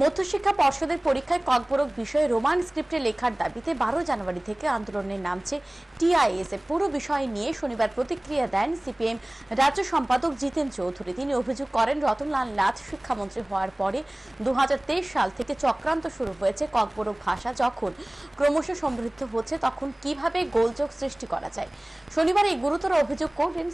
মধ্যশিক্ষা পর্ষদের পরীক্ষায় ককবরক বিষয়ে রোমান স্ক্রিপ্টে লেখার দাবিতে বারো জানুয়ারি থেকে আন্দোলনের নামছে টিআইএসএফ পুরো বিষয় নিয়ে শনিবার প্রতিক্রিয়া দেন সিপিএম রাজ্য সম্পাদক জিতেন চৌধুরী। তিনি অভিযোগ করেন, রতনলাল নাথ শিক্ষামন্ত্রী হওয়ার পরে দু হাজার তেইশ সাল থেকে চক্রান্ত শুরু হয়েছে ককবরক ভাষা। যখন ক্রমশ সমৃদ্ধ হচ্ছে, তখন কীভাবে গোলযোগ সৃষ্টি করা যায়? শনিবার এই গুরুতর অভিযোগ করলেন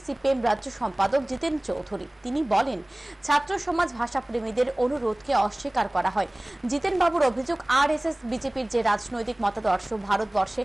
সিপিএম রাজ্য সম্পাদক জিতেন চৌধুরী। তিনি বলেন, ছাত্র সমাজ ভাষাপ্রেমীদের অনুরোধকে অস্বীকার করা হয়। জিতেন বাবুর অভিযোগ, আরএসএস, বিজেপির যে রাজনৈতিক মতাদর্শ ভারতবর্ষে,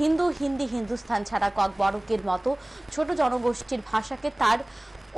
হিন্দু, হিন্দি হিন্দুস্তান ছাড়া ককবরকের মতো ছোট জনগোষ্ঠীর ভাষাকে তার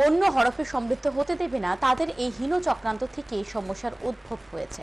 অন্য হরফে সমৃদ্ধ হতে দেবে না, তাদের এই হীন চক্রান্ত থেকে এই সমস্যার উদ্ভব হয়েছে।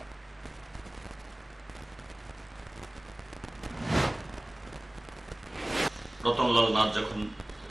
রতনলাল নাথ যখন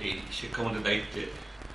এই শিক্ষামন্ত্রীর দায়িত্বে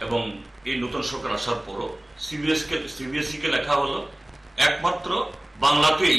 এবং এই নতুন সরকার আসার পরও সিবিএস কে সিবিএসই কে লেখা হলো, একমাত্র বাংলাতেই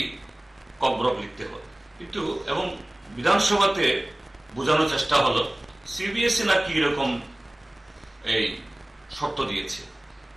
কবরব লিখতে হবে কিন্তু এবং বিধানসভাতে বোঝানোর চেষ্টা হলো সিবিএসই না কি রকম এই শর্ত দিয়েছে।